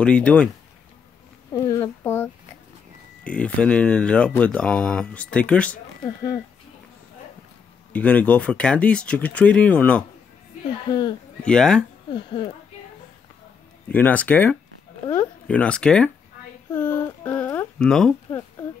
What are you doing? In the book. You filling it up with um stickers? Mhm. You gonna go for candies, trick or treating, or no? Mhm. Yeah. Mhm. You're not scared? Mm? You're not scared? Mm-mm. No. Mm-mm.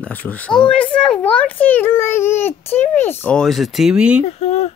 That's what's Oh, up. it's a watching like a TV. Oh, it's a TV. Mhm.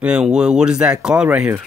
And what what is that called right here?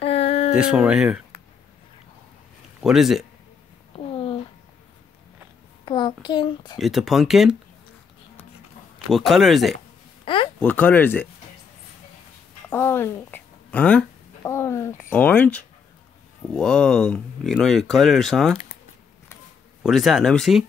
Uh, This one right here. What is it? mm, Broken. It's a pumpkin. What color is it? Huh? What color is it? Orange. Huh? Orange. Orange? Whoa. You know your colors, huh? What is that? Let me see.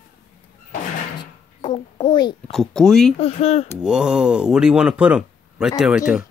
Kukui. Kukui? Mhm. Whoa. What do you want to put them? Right there, right there.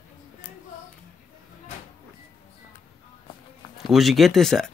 Where'd you get this at?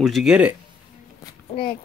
Where'd you get it? That.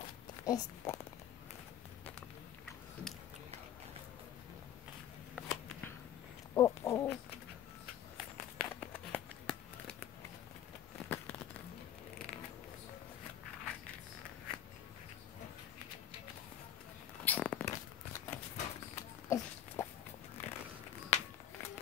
Oh oh.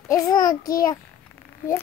It's a gear. Yeah,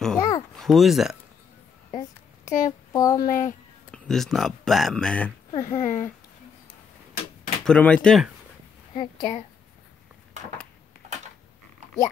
Oh. Yeah. Who is that? it's the bomber. This is not Batman. Uh-huh. Put him right there. Okay. Yeah.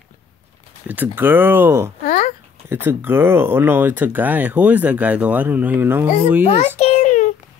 It's a girl. Huh? It's a girl. Oh no, it's a guy. Who is that guy though? I don't even know It's who he is.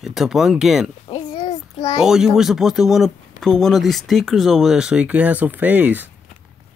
It's a pumpkin. It's just like. Oh, you were supposed to want to put one of these stickers over there so you could have some face.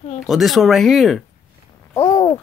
Oh, this one right here. Oh,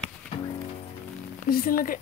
Just look at.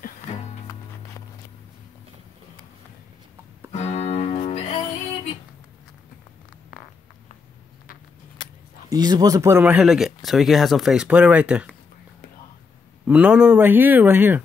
You're supposed to put them right here, look it, so he can have some face. Put it right there. No, no, right here, right here.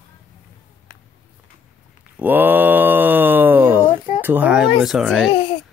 Whoa, too high, but it's alright.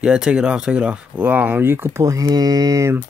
Yeah, take it off, take it off. Wow, you could put him.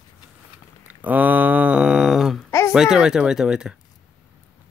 It's right there, right there, right there, right there.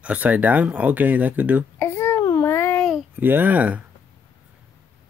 Upside down. Okay, that could do. It's not mine. Yeah.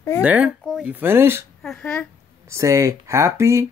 There. You finished? Uh huh. Say happy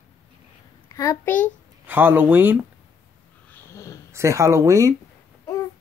Happy. Halloween. Say Halloween. It's,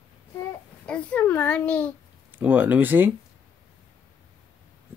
it's the money. What? Let me see.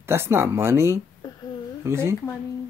That's not money. Let me see. Fake money.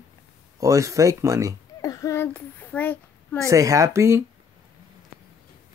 Oh, it's fake money. Uh-huh, fake money. Say happy.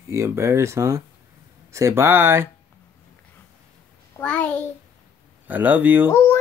You embarrassed, huh? Say bye. Why? I love you. Oh,